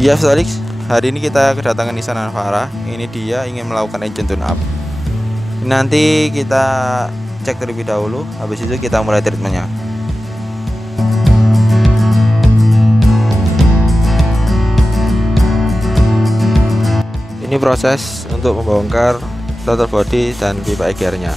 Ya Felix, hari ini kita kedatangan Nissan Navara. Ini dia ingin melakukan engine tune up. Nanti kita cek terlebih dahulu, habis itu kita mulai treatmentnya. Ini proses untuk membongkar total body dan pipa egernya.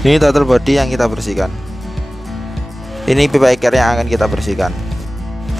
Ini total body yang kita bersihkan. Ini pipa eger yang akan kita bersihkan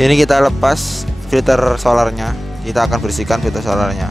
ini kita lepas filter solarnya. Kita akan bersihkan filter solarnya.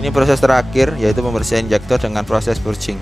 Ini proses terakhir yaitu pembersihan injektor dengan proses purging.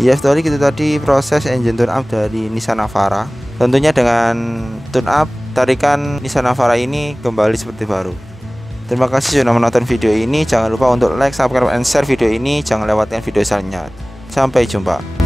Ya, story itu tadi proses engine tune up dari Nissan Navara Tentunya dengan tune up tarikan Nissan Navara ini kembali seperti baru. Terima kasih sudah menonton video ini. Jangan lupa untuk like, subscribe, dan share video ini. Jangan lewatkan video selanjutnya. Sampai jumpa.